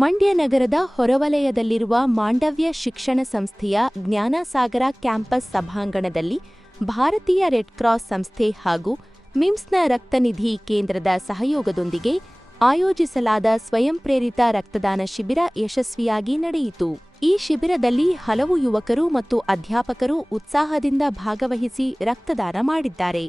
ಮಂಡ್ಯ ನಗರದ ಹೊರವಲಯದಲ್ಲಿರುವ ಮಾಂಡವ್ಯ ಶಿಕ್ಷಣ ಸಂಸ್ಥೆಯ ಜ್ಞಾನಸಾಗರ ಕ್ಯಾಂಪಸ್ ಸಭಾಂಗಣದಲ್ಲಿ ಭಾರತೀಯ ರೆಡ್ ಕ್ರಾಸ್ ಸಂಸ್ಥೆ ಹಾಗೂ ಮಿಮ್ಸ್ನ ರಕ್ತನಿಧಿ ಕೇಂದ್ರದ ಸಹಯೋಗದೊಂದಿಗೆ ಆಯೋಜಿಸಲಾದ ಸ್ವಯಂ ಪ್ರೇರಿತ ರಕ್ತದಾನ ಶಿಬಿರ ಯಶಸ್ವಿಯಾಗಿ ನಡೆಯಿತು. ಈ ಶಿಬಿರದಲ್ಲಿ ಹಲವು ಯುವಕರು ಮತ್ತು ಅಧ್ಯಾಪಕರು ಉತ್ಸಾಹದಿಂದ ಭಾಗವಹಿಸಿ ರಕ್ತದಾನ ಮಾಡಿದ್ದಾರೆ.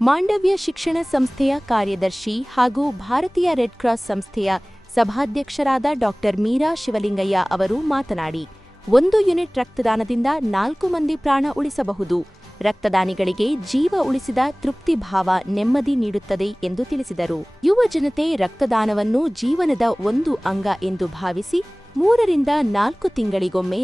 ಮಾಂಡವ್ಯ ಶಿಕ್ಷಣ ಸಂಸ್ಥೆಯ ಕಾರ್ಯದರ್ಶಿ ಹಾಗೂ ಭಾರತೀಯ ರೆಡ್ ಕ್ರಾಸ್ ಸಂಸ್ಥೆಯ ಸಭಾಧ್ಯಕ್ಷರಾದ ಡಾಕ್ಟರ್ ಮೀರಾ ಶಿವಲಿಂಗಯ್ಯ ಅವರು ಮಾತನಾಡಿ, ಒಂದು ಯೂನಿಟ್ ರಕ್ತದಾನದಿಂದ ನಾಲ್ಕು ಮಂದಿ ಪ್ರಾಣ ಉಳಿಸಬಹುದು. ರಕ್ತದಾನಿಗಳಿಗೆ ಜೀವ ಉಳಿಸಿದ ತೃಪ್ತಿ ಭಾವ ನೆಮ್ಮದಿ ನೀಡುತ್ತದೆ ಎಂದು ತಿಳಿಸಿದರು. ಯುವ ಜನತೆ ರಕ್ತದಾನವನ್ನು ಜೀವನದ ಒಂದು ಅಂಗ ಎಂದು ಭಾವಿಸಿ, ಮೂರರಿಂದ ನಾಲ್ಕು ತಿಂಗಳಿಗೊಮ್ಮೆ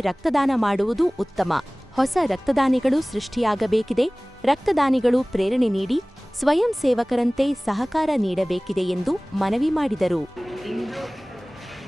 ರಕ್ತದಾನ ಮಾಡುವುದು ಉತ್ತಮ. ಹೊಸ ರಕ್ತದಾನಿಗಳು ಸೃಷ್ಟಿಯಾಗಬೇಕಿದೆ. ರಕ್ತದಾನಿಗಳು ಪ್ರೇರಣೆ ನೀಡಿ, ಸ್ವಯಂ ಸೇವಕರಂತೆ ಸಹಕಾರ ನೀಡಬೇಕಿದೆ ಎಂದು ಮನವಿ ಮಾಡಿದರು.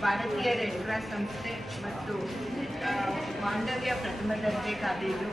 ಭಾರತೀಯ ರೆಡ್ ಕ್ರಾಸ್ ಸಂಸ್ಥೆ ಮತ್ತು ಬಾಂಧವ್ಯ ಪ್ರಥಮ ದರ್ಜೆ ಕಾಲೇಜು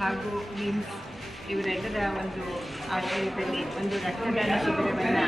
ಹಾಗೂ ನಿಮ್ಸ್ ಇವರೆಲ್ಲರ ಒಂದು ಆಶ್ರಯದಲ್ಲಿ ಒಂದು ರಕ್ತದಾನ ಶಿಬಿರವನ್ನು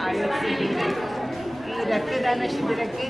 ಆಯೋಜಿಸಿದ್ದೇವೆ ಈ ರಕ್ತದಾನ ಶಿಬಿರಕ್ಕೆ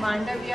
ಮಾಂಡವ್ಯ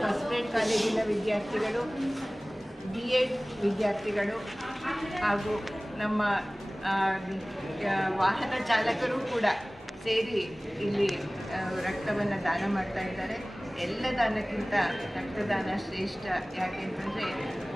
ಫಸ್ಟ್ ಗ್ರೇಡ್ ಕಾಲೇಜಿನ ವಿದ್ಯಾರ್ಥಿಗಳು ಬಿ ಎಡ್ ವಿದ್ಯಾರ್ಥಿಗಳು ಹಾಗೂ ನಮ್ಮ ವಾಹನ ಚಾಲಕರು ಕೂಡ ಸೇರಿ ಇಲ್ಲಿ ರಕ್ತವನ್ನು ದಾನ ಮಾಡ್ತಾ ಇದ್ದಾರೆ. ಎಲ್ಲ ದಾನಕ್ಕಿಂತ ರಕ್ತದಾನ ಶ್ರೇಷ್ಠ ಯಾಕೆ ಅಂತಂದರೆ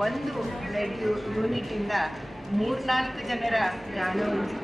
ಒಂದು ಬ್ಲಡ್ ಯೂನಿಟಿಂದ ಮೂರ್ನಾಲ್ಕು ಜನರ ಪ್ರಾಣ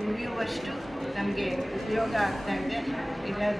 ಉಳಿಯುವಷ್ಟು ನಮಗೆ ಉಪಯೋಗ ಆಗ್ತಾ ಇದೆ. ಇದರ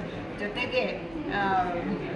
ಜೊತೆಗೆ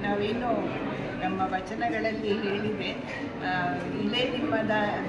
ನಾವೇನು ನಮ್ಮ ವಚನಗಳಲ್ಲಿ ಹೇಳಿದೆ ಇಲ್ಲೇ ಇಲೆ ನಿಮ್ಮ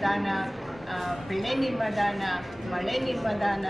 ದಾನ ಬೆಳೆ ನಿಮ್ಮ ದಾನ ಮಳೆ ನಿಮ್ಮ ದಾನ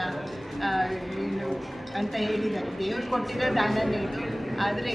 ಏನು ಅಂತ ಹೇಳಿದ್ದಾರೆ. ದೇವರು ಕೊಟ್ಟಿರೋ ದಾನನೇ ಇದು. ಆದರೆ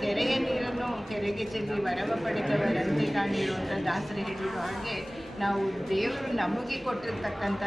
ಕೆರೆಯ ನೀರನ್ನು ಕೆರೆಗೆ ಚೆಲ್ಲಿ ವರವ ಪಡೆದವರಂತೆ ಕಾಣಿರುವಂಥ ದಾಸರು ಹೇಳಿರುವ ಹಾಗೆ ನಾವು ದೇವರು ನಮಗೆ ಕೊಟ್ಟಿರ್ತಕ್ಕಂಥ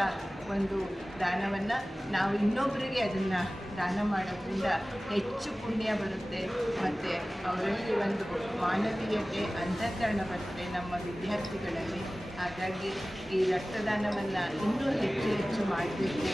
ಒಂದು ದಾನವನ್ನು ನಾವು ಇನ್ನೊಬ್ಬರಿಗೆ ಅದನ್ನು ದಾನ ಮಾಡೋದ್ರಿಂದ ಹೆಚ್ಚು ಪುಣ್ಯ ಬರುತ್ತೆ. ಮತ್ತು ಅವರಲ್ಲಿ ಒಂದು ಮಾನವೀಯತೆ, ಅಂತಃಕರಣ ಬರುತ್ತೆ ನಮ್ಮ ವಿದ್ಯಾರ್ಥಿಗಳಲ್ಲಿ. ಹಾಗಾಗಿ ಈ ರಕ್ತದಾನವನ್ನು ಇನ್ನೂ ಹೆಚ್ಚು ಹೆಚ್ಚು ಮಾಡಬೇಕು.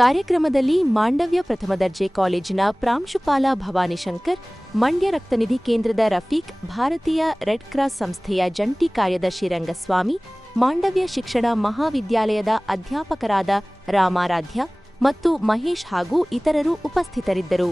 ಕಾರ್ಯಕ್ರಮದಲ್ಲಿ ಮಾಂಡವ್ಯ ಪ್ರಥಮ ದರ್ಜೆ ಕಾಲೇಜಿನ ಪ್ರಾಂಶುಪಾಲ ಭವಾನಿ ಶಂಕರ್, ಮಂಡ್ಯ ರಕ್ತನಿಧಿ ಕೇಂದ್ರದ ರಫೀಕ್, ಭಾರತೀಯ ರೆಡ್ ಕ್ರಾಸ್ ಸಂಸ್ಥೆಯ ಜಂಟಿ ಕಾರ್ಯದರ್ಶಿ ರಂಗಸ್ವಾಮಿ, ಮಾಂಡವ್ಯ ಶಿಕ್ಷಣ ಮಹಾವಿದ್ಯಾಲಯದ ಅಧ್ಯಾಪಕರಾದ ರಾಮಾರಾಧ್ಯ ಮತ್ತು ಮಹೇಶ್ ಹಾಗೂ ಇತರರು ಉಪಸ್ಥಿತರಿದ್ದರು.